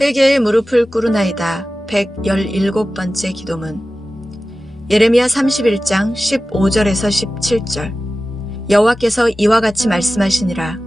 회개의 무릎을 꿇으나이다. 117번째 기도문. 예레미야 31장 15절에서 17절. 여호와께서 이와 같이 말씀하시니라.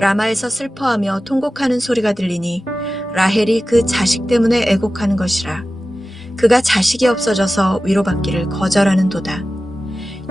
라마에서 슬퍼하며 통곡하는 소리가 들리니 라헬이 그 자식 때문에 애곡하는 것이라. 그가 자식이 없어져서 위로받기를 거절하는 도다.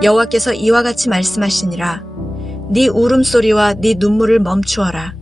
여호와께서 이와 같이 말씀하시니라. 네 울음소리와 네 눈물을 멈추어라.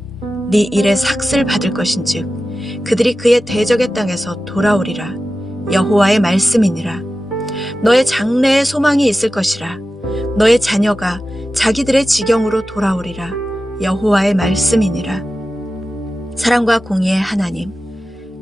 네 일에 삭슬 받을 것인즉 그들이 그의 대적의 땅에서 돌아오리라. 여호와의 말씀이니라. 너의 장래에 소망이 있을 것이라. 너의 자녀가 자기들의 지경으로 돌아오리라. 여호와의 말씀이니라. 사랑과 공의의 하나님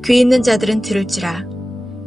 귀 있는 자들은 들을지라.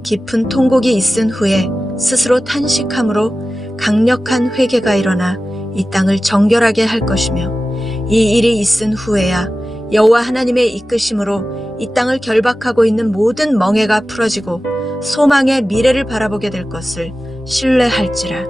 깊은 통곡이 있은 후에 스스로 탄식함으로 강력한 회개가 일어나 이 땅을 정결하게 할 것이며 이 일이 있은 후에야 여호와 하나님의 이끄심으로 이 땅을 결박하고 있는 모든 멍해가 풀어지고 소망의 미래를 바라보게 될 것을 신뢰할지라.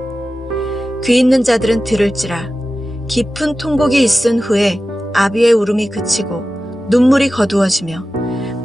귀 있는 자들은 들을지라. 깊은 통곡이 있은 후에 아비의 울음이 그치고 눈물이 거두어지며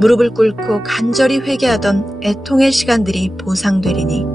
무릎을 꿇고 간절히 회개하던 애통의 시간들이 보상되리니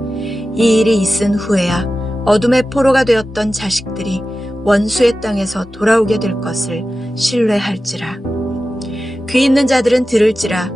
이 일이 있은 후에야 어둠의 포로가 되었던 자식들이 원수의 땅에서 돌아오게 될 것을 신뢰할지라. 귀 있는 자들은 들을지라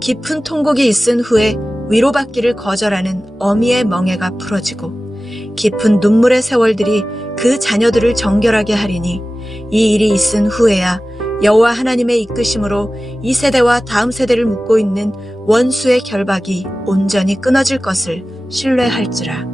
깊은 통곡이 있은 후에 위로받기를 거절하는 어미의 멍해가 풀어지고 깊은 눈물의 세월들이 그 자녀들을 정결하게 하리니 이 일이 있은 후에야 여호와 하나님의 이끄심으로 이 세대와 다음 세대를 묶고 있는 원수의 결박이 온전히 끊어질 것을 신뢰할지라.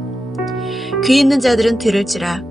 귀 있는 자들은 들을지라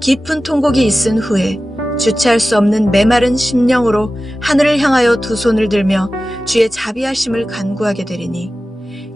깊은 통곡이 있은 후에 주체할 수 없는 메마른 심령으로 하늘을 향하여 두 손을 들며 주의 자비하심을 간구하게 되리니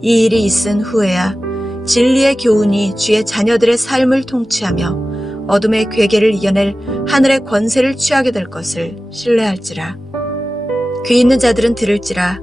이 일이 있은 후에야 진리의 교훈이 주의 자녀들의 삶을 통치하며 어둠의 괴계를 이겨낼 하늘의 권세를 취하게 될 것을 신뢰할지라. 귀 있는 자들은 들을지라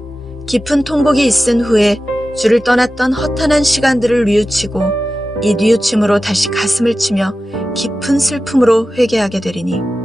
깊은 통곡이 있은 후에 주를 떠났던 허탄한 시간들을 뉘우치고 이 뉘우침으로 다시 가슴을 치며 깊은 슬픔으로 회개하게 되리니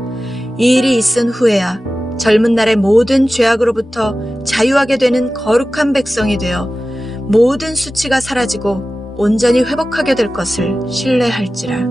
이 일이 있은 후에야 젊은 날의 모든 죄악으로부터 자유하게 되는 거룩한 백성이 되어 모든 수치가 사라지고 온전히 회복하게 될 것을 신뢰할지라.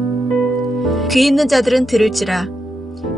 귀 있는 자들은 들을지라.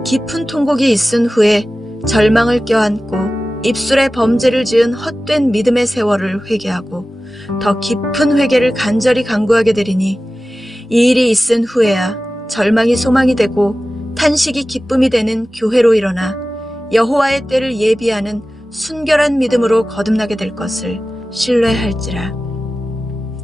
깊은 통곡이 있은 후에 절망을 껴안고 입술에 범죄를 지은 헛된 믿음의 세월을 회개하고 더 깊은 회개를 간절히 간구하게 되리니 이 일이 있은 후에야 절망이 소망이 되고 탄식이 기쁨이 되는 교회로 일어나 여호와의 때를 예비하는 순결한 믿음으로 거듭나게 될 것을 신뢰할지라.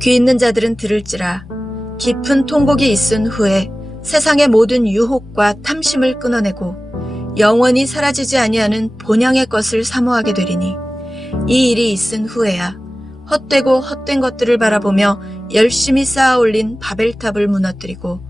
귀 있는 자들은 들을지라. 깊은 통곡이 있은 후에 세상의 모든 유혹과 탐심을 끊어내고 영원히 사라지지 아니하는 본향의 것을 사모하게 되리니 이 일이 있은 후에야 헛되고 헛된 것들을 바라보며 열심히 쌓아 올린 바벨탑을 무너뜨리고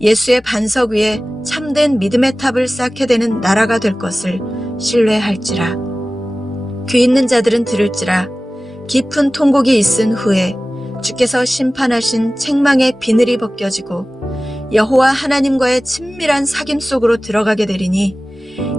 예수의 반석 위에 참된 믿음의 탑을 쌓게 되는 나라가 될 것을 신뢰할지라. 귀 있는 자들은 들을지라. 깊은 통곡이 있은 후에 주께서 심판하신 책망의 비늘이 벗겨지고 여호와 하나님과의 친밀한 사귐 속으로 들어가게 되리니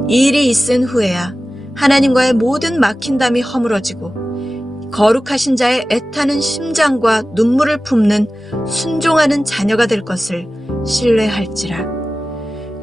이 일이 있은 후에야 하나님과의 모든 막힌담이 허물어지고 거룩하신 자의 애타는 심장과 눈물을 품는 순종하는 자녀가 될 것을 신뢰할지라.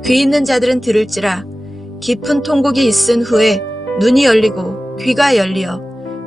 귀 있는 자들은 들을지라. 깊은 통곡이 있은 후에 눈이 열리고 귀가 열리어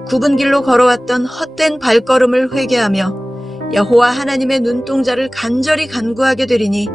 굽은 길로 걸어왔던 헛된 발걸음을 회개하며 여호와 하나님의 눈동자를 간절히 간구하게 되리니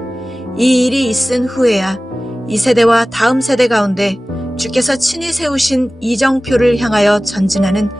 이 일이 있은 후에야 이 세대와 다음 세대 가운데 주께서 친히 세우신 이정표를 향하여 전진하는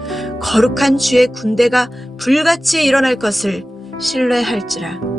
거룩한 주의 군대가 불같이 일어날 것을 신뢰할지라.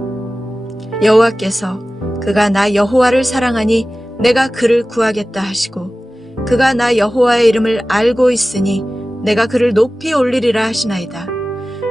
여호와께서 그가 나 여호와를 사랑하니 내가 그를 구하겠다 하시고 그가 나 여호와의 이름을 알고 있으니 내가 그를 높이 올리리라 하시나이다.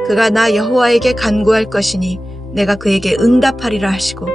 그가 나 여호와에게 간구할 것이니 내가 그에게 응답하리라 하시고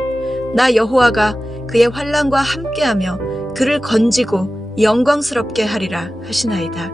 나 여호와가 그의 환란과 함께하며 그를 건지고 영광스럽게 하리라 하시나이다.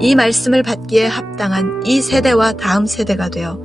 이 말씀을 받기에 합당한 이 세대와 다음 세대가 되어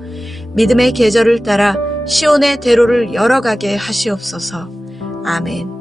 믿음의 계절을 따라 시온의 대로를 열어가게 하시옵소서. 아멘.